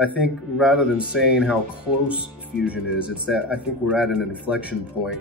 I think rather than saying how close fusion is, it's that I think we're at an inflection point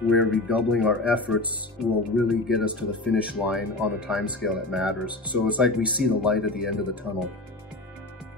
where redoubling our efforts will really get us to the finish line on a timescale that matters. So it's like we see the light at the end of the tunnel.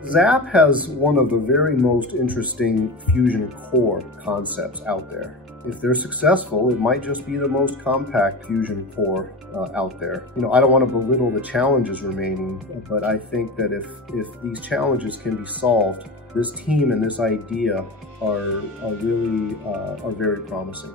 Zap has one of the very most interesting fusion core concepts out there. If they're successful, it might just be the most compact fusion core uh, out there. You know, I don't want to belittle the challenges remaining, but I think that if, if these challenges can be solved, this team and this idea are, are really uh, are very promising.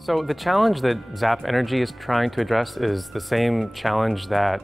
So the challenge that Zap Energy is trying to address is the same challenge that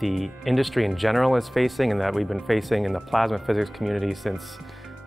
the industry in general is facing and that we've been facing in the plasma physics community since,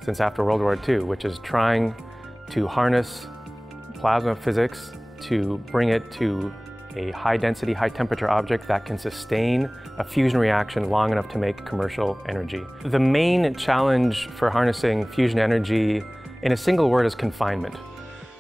since after World War II, which is trying to harness plasma physics to bring it to a high density, high temperature object that can sustain a fusion reaction long enough to make commercial energy. The main challenge for harnessing fusion energy in a single word is confinement.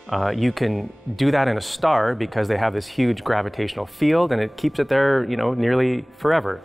Uh, you can do that in a star because they have this huge gravitational field and it keeps it there, you know, nearly forever.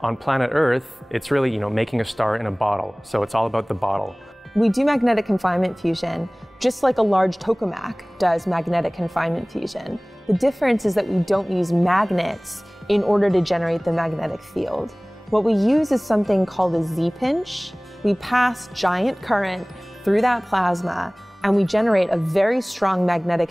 On planet Earth, it's really, you know, making a star in a bottle. So it's all about the bottle. We do magnetic confinement fusion just like a large tokamak does magnetic confinement fusion. The difference is that we don't use magnets in order to generate the magnetic field. What we use is something called a Z-pinch. We pass giant current through that plasma and we generate a very strong magnetic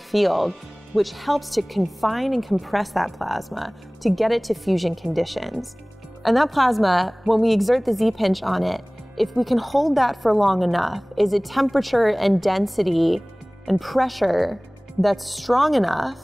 field which helps to confine and compress that plasma to get it to fusion conditions. And that plasma, when we exert the Z-pinch on it, if we can hold that for long enough, is a temperature and density and pressure that's strong enough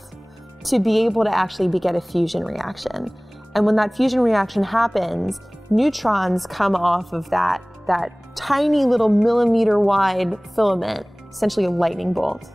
to be able to actually be get a fusion reaction. And when that fusion reaction happens, neutrons come off of that, that tiny little millimeter wide filament essentially a lightning bolt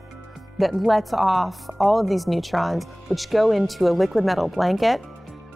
that lets off all of these neutrons, which go into a liquid metal blanket.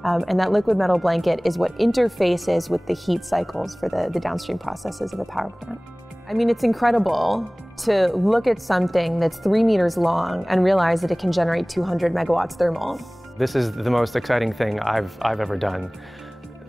Um, and that liquid metal blanket is what interfaces with the heat cycles for the, the downstream processes of the power plant. I mean, it's incredible to look at something that's three meters long and realize that it can generate 200 megawatts thermal. This is the most exciting thing I've, I've ever done,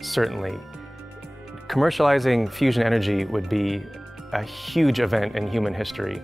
certainly. Commercializing fusion energy would be a huge event in human history.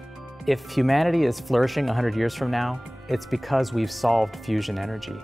If humanity is flourishing 100 years from now, it's because we've solved fusion energy.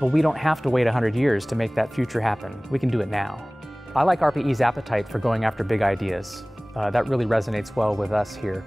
But we don't have to wait 100 years to make that future happen. We can do it now. I like ARPA-E's appetite for going after big ideas. Uh, that really resonates well with us here.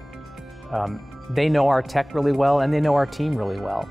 Um, they know our tech really well and they know our team really well.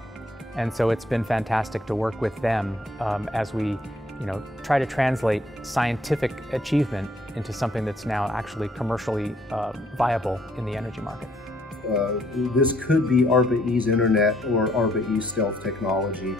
And so it's been fantastic to work with them um, as we you know, try to translate scientific achievement into something that's now actually commercially uh, viable in the energy market. Uh, this could be ARPA-E's internet or ARPA-E's stealth technology,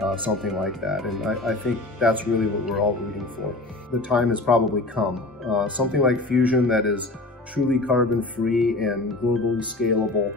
uh, something like that. And I, I, think that's really what we're all rooting for. The time has probably come. Uh, something like fusion that is truly carbon free and globally scalable.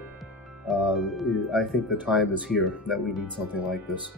Uh, I think the time is here that we need something like this.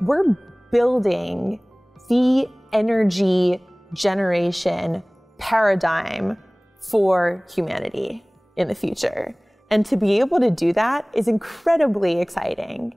We're building the energy generation paradigm for humanity in the future. And to be able to do that is incredibly exciting.